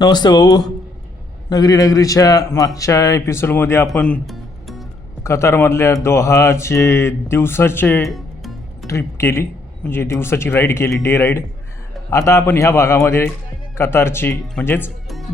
नमस्ते भाऊ. नगरी नगरीच्या मागच्या एपिसोडमध्ये आपण कतारमधल्या दोहाचे दिवसाचे ट्रिप केली. म्हणजे दिवसाची राईड केली डे राईड आता आपण ह्या भागामध्ये कतारची म्हणजेच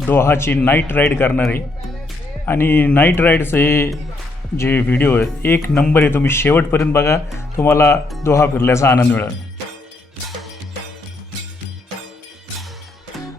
दोहाची नाईट राईड करणार आहे. आणि नाईट राईडचं हे जे व्हिडिओ आहेत एक नंबर आहे. तुम्ही शेवटपर्यंत बघा तुम्हाला दोहा फिरल्याचा आनंद मिळेल.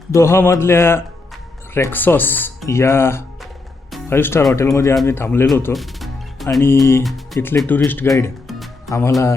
दोहामधल्या रेक्सॉस या फाईव्ह स्टार हॉटेलमध्ये आम्ही थांबलेलो होतो. आणि तिथले टुरिस्ट गाईड आम्हाला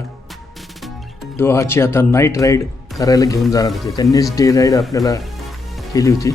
दोहाची आता नाईट राईड करायला घेऊन जाणार होते. त्यांनीच डे राईड आपल्याला केली होती.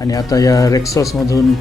आणि आता या रेक्सॉसमधून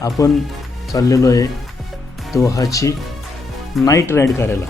आपण चाललेलो आहे दोहाची नाईट राईड करायला.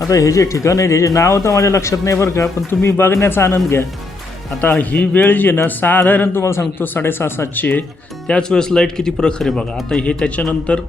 आता हे जे ठिकाण आहे त्याचे नाव तर माझ्या लक्षात नाही बरं का पण तुम्ही बघण्याचा आनंद घ्या. आता ही वेळ जी आहे ना साधारण तुम्हाला सांगतो साडेसहा सातशे आहे. त्याच वेळेस लाइट किती प्रखर आहे बघा. आता हे त्याच्यानंतर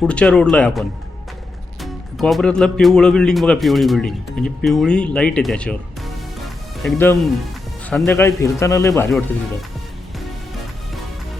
पुढच्या रोडला आहे आपण. कोपऱ्यातलं पिवळं बिल्डिंग बघा पिवळी बिल्डिंग म्हणजे पिवळी लाइट आहे त्याच्यावर. एकदम संध्याकाळी फिरताना लय भारी वाटतं तिथं.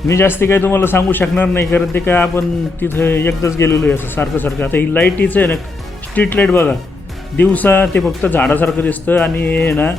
मी जास्ती काही तुम्हाला सांगू शकणार नाही कारण ते काय आपण तिथं एकदाच गेलेलो आहे असं सारखं सारखं. आता ही लाईटीचं आहे ना स्ट्रीट लाइट बघा. दिवसा ते फक्त झाडासारखं दिसतं आणि हे ना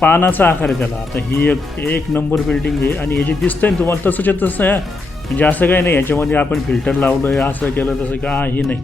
पानाचा आकार आहे त्याला. आता ही एक एक नंबर बिल्डिंग आहे आणि हे जे दिसतंय ना तुम्हाला तसंच तसं आहे. म्हणजे असं काही नाही याच्यामध्ये आपण फिल्टर लावलं आहे असं केलं तसं का हे नाही.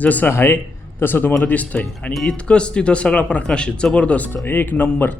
जसं आहे तसं तुम्हाला दिसतंय. आणि इतकंच तिथं सगळा प्रकाश आहे. जबरदस्त. एक नंबर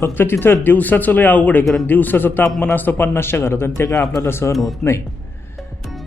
फक्त तिथं दिवसाचं लय अवघड आहे कारण दिवसाचं तापमान असतं पन्नासच्या घरात आणि ते काय आपल्याला सहन होत नाही.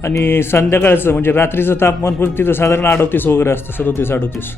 आणि संध्याकाळचं म्हणजे रात्रीचं तापमान पण तिथं साधारण अडोतीस वगैरे असतं सदोतीस अडोतीस.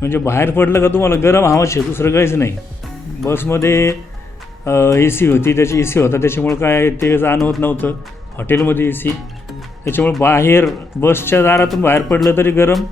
म्हणजे बाहेर पडलं का तुम्हाला गरम हवाच आहे दुसरं काहीच नाही. बसमध्ये ए सी होती त्याची ए सी होता त्याच्यामुळं काय ते जाणवत नव्हतं. हॉटेलमध्ये ए सी. त्याच्यामुळे बाहेर बसच्या दारातून बाहेर पडलं तरी गरम.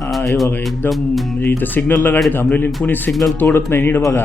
हे बघा एकदम म्हणजे इथं सिग्नलला गाडी थांबलेली आणि कुणी सिग्नल तोडत नाही नीट बघा.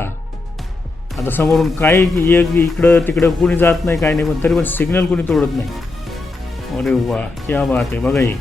आता समोरून काही एक इकडं तिकडं कुणी जात नाही काय नाही पण तरी पण सिग्नल कुणी तोडत नाही. अरे वा क्या बात आहे बघा हे.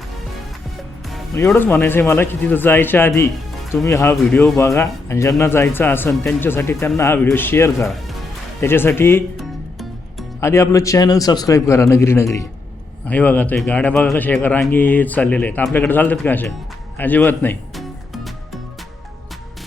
एवढंच म्हणायचं आहे मला की तिथं जायच्या आधी तुम्ही हा व्हिडिओ बघा आणि ज्यांना जायचं असेल त्यांच्यासाठी त्यांना हा व्हिडिओ शेअर करा. त्याच्यासाठी आधी आपलं चॅनल सबस्क्राईब करा नगरी नगरी. हे बघा ते गाड्या बघा कशा एका रांगेत चाललेल्या आहेत. आपल्याकडे चालतात का अशा? अजिबात नाही.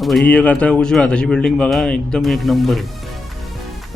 अब ही एक आता उजव्या हाताची बिल्डिंग बघा एकदम एक नंबर आहे.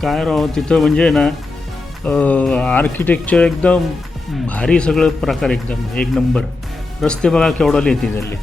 काय राव तिथं म्हणजे ना आर्किटेक्चर एकदम भारी सगळं प्रकार एकदम एक नंबर. रस्ते बघा केवढं येते झाले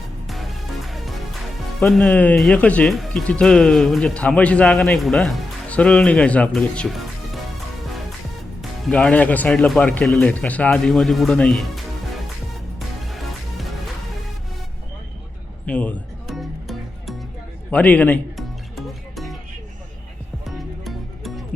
पण एकच आहे की तिथं म्हणजे थांबायची जागा नाही कुठं. सरळ निघायचं आपलं गच्चूक गाड्या एका साईडला पार्क केलेल्या आहेत कसं आधीमध्ये कुठं नाही आहे हे भारी आहे का नाही?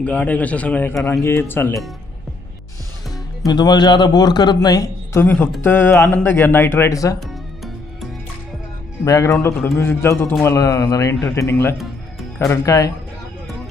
गाड्या कशा सगळ्या एका रांगेत चालल्यात. मी तुम्हाला ज्यादा बोर करत नाही तुम्ही फक्त आनंद घ्या नाईट राईडचा बॅकग्राऊंडला थोडं म्युझिक लावतो तुम्हाला जरा एंटरटेनिंगला कारण काय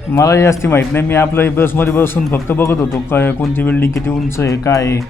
मला जास्ती माहीत नाही मी आपलं बसमध्ये बसून फक्त बघत होतो काय कोणती बिल्डिंग किती उंच आहे काय आहे.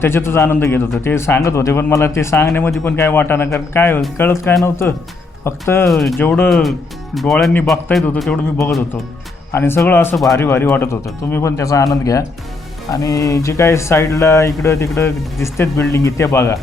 त्याच्यातच आनंद घेत होतो. ते सांगत होते पण मला ते सांगण्यामध्ये पण काय वाटाणं कारण काय कळत काय नव्हतं. फक्त जेवढं डोळ्यांनी बघता येत होतं तेवढं मी बघत होतो. आणि सगळं असं भारी भारी वाटत होतं. तुम्ही पण त्याचा आनंद घ्या. आणि जे काय साईडला इकडं तिकडं दिसतेत बिल्डिंग त्या बघा.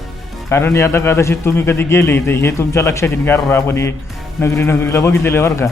कारण आता कदाचित तुम्ही कधी गेले तर हे तुमच्या लक्षात येईल. कारण आपण हे नगरी नगरीला बघितलेलं बरं का.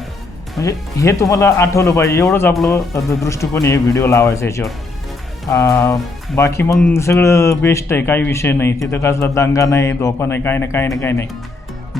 म्हणजे हे तुम्हाला आठवलं पाहिजे. एवढंच आपलं दृष्टिकोन हे व्हिडिओ लावायचं याच्यावर. बाकी मग सगळं बेस्ट आहे. काही विषय नाही. तिथं कसला दांगा नाही धोपा नाही काय नाही काय नाही काय नाही.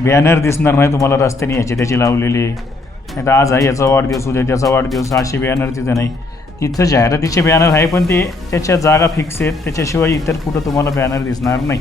बॅनर दिसणार नाही तुम्हाला रस्त्याने याची. त्याची लावलेली नाही तर आज आहे याचा वाढदिवस उद्या त्याचा वाढदिवस. असे बॅनर तिथं नाही. तिथं जाहिरातीचे बॅनर आहे पण ते त्याच्या जागा फिक्स आहेत. त्याच्याशिवाय इतर कुठं तुम्हाला बॅनर दिसणार नाही.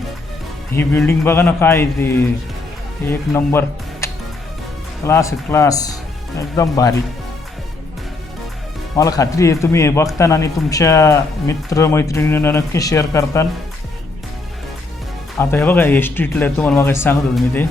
ही बिल्डिंग बघा ना काय आहे ते. एक नंबर क्लास क्लास एकदम भारी. मला खात्री आहे तुम्ही हे बघताना आणि तुमच्या मित्रमैत्रिणींना नक्की शेअर करताल आता हे बघा हे स्ट्रीटला आहे तुम्हाला मग सांगत होतो मी ते.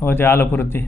हो ते आलं परत ते.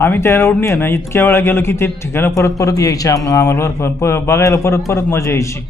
आम्ही त्या रोडनी आहे ना इतक्या वेळा गेलो की ते ठिकाणं परत परत यायचे आम आम्हाला बरं पण प बघायला परत परत मजा यायची.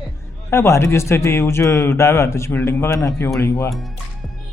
काय भारी दिसतंय ते उजव्या डाव्या हाताची बिल्डिंग बघा ना पिवळी. वा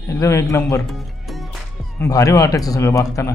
एकदम एक नंबर भारी वाटायचं सगळं बघताना.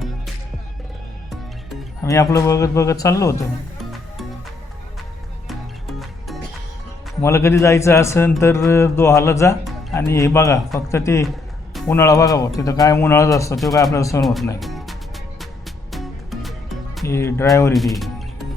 आम्ही आपलं बघत बघत चाललो होतो. मला कधी जायचं असेल तर दोहाला जा. आणि हे बघा फक्त ते उन्हाळा बघा बघ तिथं काय उन्हाळाच असतो तो काय आपल्याला सहन होत नाही. ही ड्रायव्हर ही ती.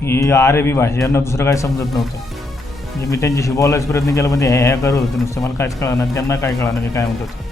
ही आरेबी भाषा यांना दुसरं काय समजत नव्हतं. म्हणजे मी त्यांच्याशी बोलायचा प्रयत्न केला पण ते ह्या करत होते नुसतं. मला काहीच कळणार त्यांना काय कळणार मी काय म्हणत होतो.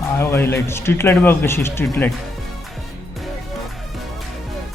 हा लाइट स्ट्रीट लाइट बघ कशी स्ट्रीट लाइट.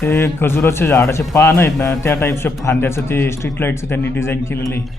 ते खजुराचे झाडाचे पान आहेत ना त्या टाईपच्या फांद्याचं ते स्ट्रीट लाईटचं त्यांनी डिझाईन केलेलं आहे.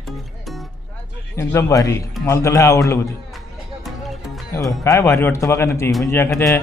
एकदम भारी. मला त्याला आवडलं होते. काय भारी वाटतं बघा ना ते. म्हणजे एखाद्या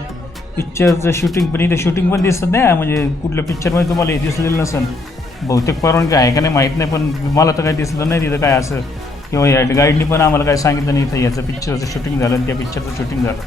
पिक्चरचं शूटिंग पण इथे शूटिंग पण दिसत नाही म्हणजे कुठल्या पिक्चरमध्ये तुम्हाला हे दिसलेलं नसेल. बहुतेक परवानगी आहे का नाही माहीत नाही पण मला तर काही दिसलं नाही तिथं काय असं. किंवा या गाईडनी पण आम्हाला काय सांगितलं नाही इथं याचं पिक्चरचं शूटिंग झालं त्या पिक्चरचं शूटिंग झालं.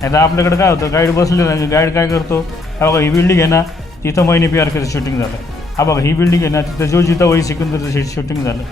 नाही तर आपल्याकडे काय होतं गाईड बसले नाही गाईड काय करतो हा बघा ही बिल्डिंग आहे ना तिथं महिने पी आर केचं शूटिंग झालं. हा बघा ही बिल्डिंग आहे ना तिथं जो जिथं वही सिकंदरचं शूटिंग झालं.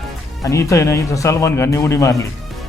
आणि इथं आहे ना इथं सलमान खानने उडी मारली.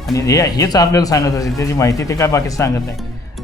आणि हे हेच आपल्याला सांगत असेल त्याची माहिती ते काय बाकी सांगत नाही.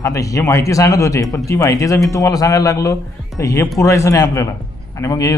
आता हे माहिती सांगत होते पण ती माहिती जर मी तुम्हाला सांगायला लागलो तर हे पुरायचं नाही आपल्याला. आणि मग हे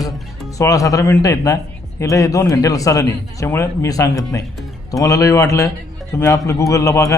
सोळा सतरा मिनटं आहेत ना हे लय दोन घंटेला चालली. त्यामुळे मी सांगत नाही. तुम्हाला लय वाटलं तुम्ही आपलं गुगलला बघा.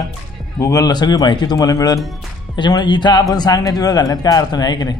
गुगलला सगळी माहिती तुम्हाला मिळेल. त्याच्यामुळे इथं आपण सांगण्यात वेळ घालण्यात काय अर्थ नाही आहे की नाही?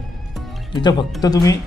इथं फक्त तुम्ही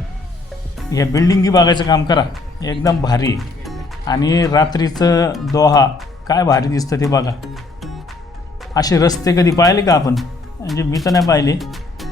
ह्या बिल्डिंगी बघायचं काम करा. एकदम भारी. आणि रात्रीचं दोहा काय भारी दिसतं ते बघा. असे रस्ते कधी पाहिले का आपण? म्हणजे मी तर नाही पाहिले.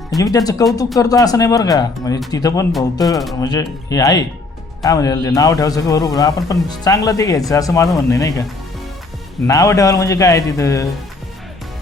म्हणजे मी त्यांचं कौतुक करतो असं नाही बरं का. म्हणजे तिथं पण बहुत म्हणजे हे आहे. काय म्हणजे नाव ठेवायचं की बरोबर. आपण पण चांगलं ते घ्यायचं असं माझं म्हणणं आहे नाही का? नाव ठेवायला म्हणजे काय आहे तिथं?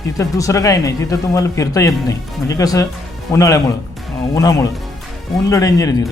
तिथं दुसरं काही नाही. तिथं तुम्हाला फिरता येत नाही. म्हणजे कसं? उन्हाळ्यामुळं उन्हामुळं. ऊन डेंजर आहे तिथं.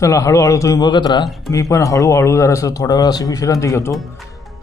चला हळूहळू तुम्ही बघत राहा. मी पण हळूहळू जरासं थोडा वेळ असं विश्रांती घेतो.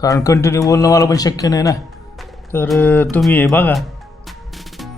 कारण कंटिन्यू बोलणं मला पण शक्य नाही ना. तर तुम्ही हे बघा.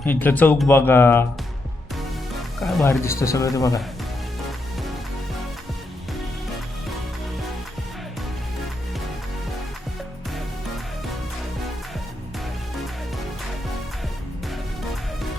इथलं चौक बघा. काय भारी दिसतं सगळं ते बघा.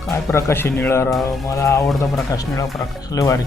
काय प्रकाश आहे निळा राव? मला आवडता प्रकाश निळा प्रकाश. लय भारी.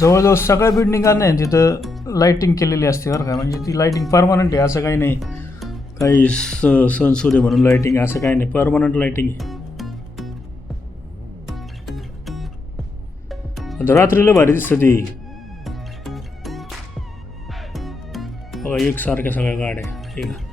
जवळजवळ सगळ्या बिल्डिंगांना आहे तिथं लाईटिंग केलेली असते बरं का. म्हणजे ती लाईटिंग परमनंट आहे असं काही नाही. काही स सणसूद म्हणून लाईटिंग असं काही नाही. परमनंट लाईटिंग आहे. आता रात्रीला भारी दिसतं ती. बघा एकसारख्या सगळ्या गाड्या ठीक आहे.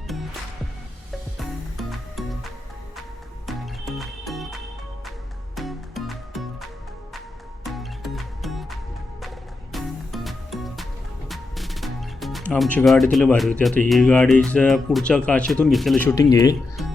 आमची गाडी तिला भारी होती. आता ही गाडीच्या पुढच्या काचेतून घेतलेलं शूटिंग आहे.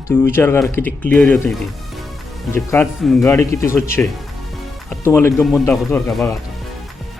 तुम्ही विचार करा किती क्लिअर येतं आहे ती. म्हणजे काच गाडी किती स्वच्छ आहे. आता तुम्हाला एक गंमत दाखवतो बरं का बघा आता.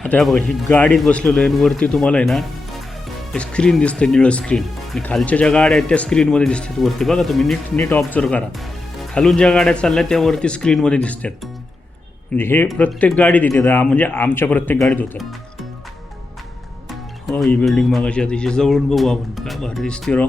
आता ह्या बघा ही गाडीत बसलेलं आहे आणि वरती तुम्हाला आहे ना स्क्रीन दिसते निळं स्क्रीन आणि खालच्या ज्या गाड्या आहेत त्या स्क्रीनमध्ये दिसतात वरती. बघा तुम्ही नीट नीट ऑब्झर्व करा. खालून ज्या गाड्या चालल्या त्या वरती स्क्रीनमध्ये दिसतात. म्हणजे हे प्रत्येक गाडीत येते. म्हणजे आमच्या प्रत्येक गाडीत होतं. हो ही बिल्डिंग मागाशी अतिशय जवळून बघू आपण. काय भारी दिसते राव.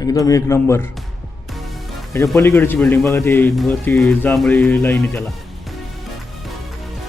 एकदम एक नंबर त्याच्या पलीकडची बिल्डिंग बघा ते वरती जांभळी लाईन आहे त्याला.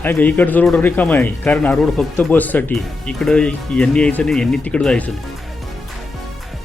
आहे का इकडचं रोड रिकामा आहे कारण हा रोड फक्त बससाठी इकडं यांनी यायचं नाही यांनी तिकडं जायचं नाही.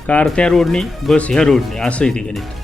कार त्या रोडनी बस ह्या रोडने असं आहे ते गणित.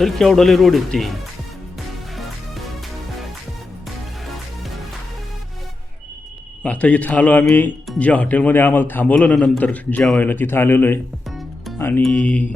तर केवढाले रोड आहेत आता इथं आलो आम्ही ज्या हॉटेलमध्ये आम्हाला थांबवलं ना नंतर जेवायला तिथं आलेलो आहे आणि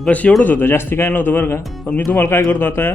बस एवढंच होतं जास्ती काय नव्हतं बरं का. पण मी तुम्हाला काय करतो आता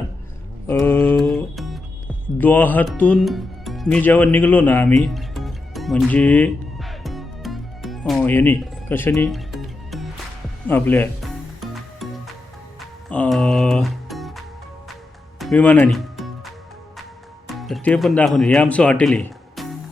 दोहातून मी जेव्हा निघलो ना आम्ही म्हणजे अं, याने कशाने आपल्या विमानाने. तर ते पण दाखवून हे आमचं हॉटेल आहे.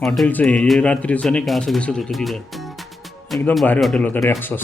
हॉटेलचं हे रात्रीचं नाही का असं दिसत होतं तिथं. एकदम भारी हॉटेल होतं रॅक्सस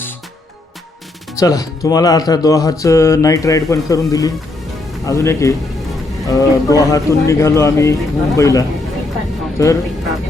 चला तुम्हाला आता दोहाचं नाईट राईड पण करून दिली. अजून एक आहे. दोहातून निघालो आम्ही मुंबईला. तर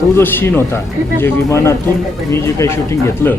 तो जो सीन होता म्हणजे विमानातून मी जे काही शूटिंग घेतलं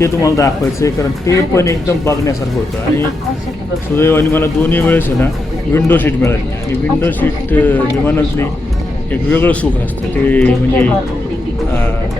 ते तुम्हाला दाखवायचं आहे कारण ते पण एकदम बघण्यासारखं होतं. आणि सुदैवाने मला दोन्ही वेळेस आहे ना विंडो सीट मिळाली. विंडो सीट विमानातली एक वेगळं सुख असतं. ते म्हणजे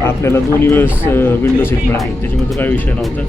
आपल्याला दोन्ही वेळेस विंडो सीट मिळाली. त्याच्यामध्ये काही विषय नव्हता.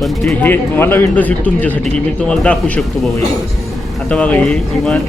पण ते हे मला विंडो सीट तुमच्यासाठी की मी तुम्हाला दाखवू शकतो बाबा हे. आता बघा हे विमान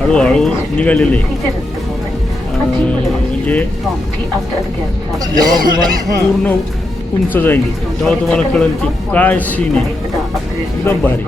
हळूहळू निघालेलं आहे. म्हणजे जेव्हा विमान पूर्ण उंच जाईल तेव्हा तुम्हाला कळेल की काय सीन आहे. एकदम भारी.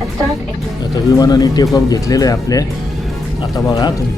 आता विमानाने टेक ऑफ घेतलेलं आहे आपल्या आता बघा तुम्ही.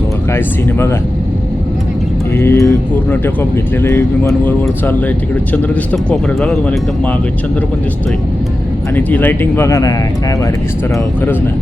बघा काय सीन आहे बघा. हे पूर्ण टेक ऑफ घेतलेलं आहे. विमान वरवर चाललं आहे तिकडे चंद्र दिसतं कोपऱ्यात? बघा तुम्हाला एकदम माग चंद्र पण दिसतोय. आणि ती लाईटिंग बघा ना काय भारी दिसतं राव. खरंच ना.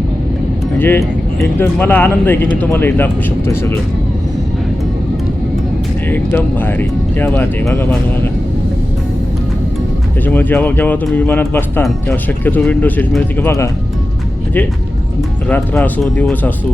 म्हणजे एकदम मला आनंद आहे की मी तुम्हाला हे दाखवू शकतो सगळं. एकदम भारी. क्या बात आहे. बघा बघा बघा. त्याच्यामुळे जेव्हा जेव्हा तुम्ही विमानात बसता तेव्हा शक्यतो विंडो सीट मिळते की बघा. म्हणजे रात्र असो दिवस असो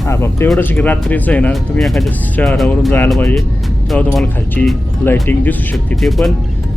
हां बघ तेवढंच की रात्रीचं आहे ना तुम्ही एखाद्या शहरावरून जायला पाहिजे तेव्हा तुम्हाला खालची लाईटिंग दिसू शकते. ते पण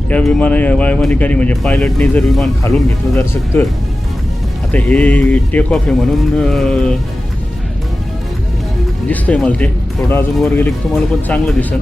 त्या विमान वैमानिकाने म्हणजे पायलटने जर विमान खालून घेतलं जर असं तर आता हे टेक ऑफ आहे म्हणून दिसतं दिसतंय मला ते. थोडं अजून वर गेले की तुम्हाला पण चांगलं दिसेल.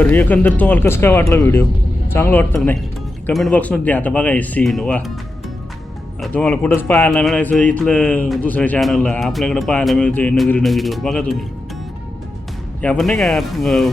बरं एकंदर तुम्हाला कसं काय वाटलं व्हिडिओ चांगलं वाटतं का नाही? कमेंट बॉक्समध्ये द्या. आता बघा हे सीन वा. तुम्हाला कुठंच पाहायला मिळायचं इथलं दुसऱ्या चॅनलला आपल्याकडं पाहायला मिळते नगरी नगरीवर. बघा तुम्ही. हे आपण नाही का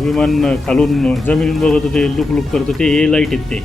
विमान खालून जमिनीत बघत होते लुक लुक करत होते हे लाइट आहेत ते.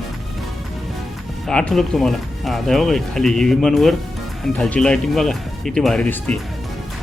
आठवलं तुम्हाला? हां आता हो बघा खाली हे विमानवर आणि खालची लाईटिंग बघा किती भारी दिसते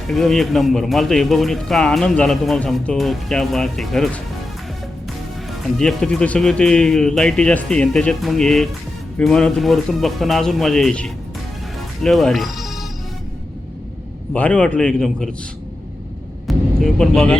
एकदम एक नंबर मला तर हे बघून इतका आनंद झाला तुम्हाला सांगतो. क्या बात आहे खरंच. आणि एक तर तिथं सगळे ते लाईटी जास्ती आणि त्याच्यात मग हे विमानातून वरतून बघताना अजून मजा यायची. लय भारी. भारी वाटलं एकदम खरंच. तुम्ही पण बघा.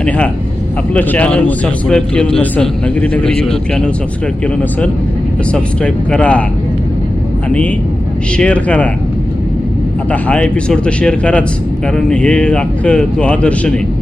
आणि हां आपलं चॅनल सबस्क्राईब केलं नसेल नगरी नगरी यूट्यूब. चॅनल सबस्क्राईब केलं नसेल तर सबस्क्राईब करा. आणि शेअर करा. आता हा एपिसोड तर शेअर कराच कारण हे अख्खं तो हा दर्शन आहे.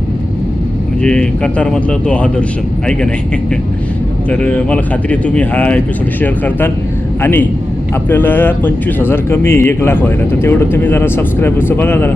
म्हणजे कतारमधलं तो हा दर्शन आहे का नाही? तर मला खात्री आहे तुम्ही हा एपिसोड शेअर करताल. आणि आपल्याला पंचवीस हजार कमी एक लाख व्हायला तर तेवढं तुम्ही जरा सबस्क्रायबरचं बघा जरा.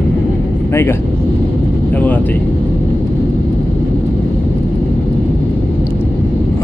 नाही का? त्या बघा ते.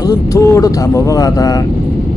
अजून थोडं थांबा बघा आता.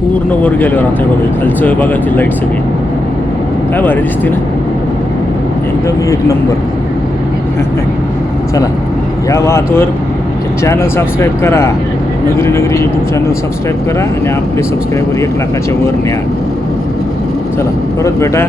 पूर्ण वर गेल्यावर आता हे बघा खालचं बघा ती लाइट सगळी. काय भारी दिसते ना? एकदम एक नंबर चला. या वाहतवर चॅनल सबस्क्राईब करा. नगरी नगरी यूट्यूब चॅनल सबस्क्राईब करा आणि आपले सबस्क्रायबर एक लाखाच्या वर न्या. चला परत भेटा.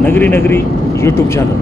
नगरी नगरी यूट्यूब चॅनल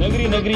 नगरी नगरी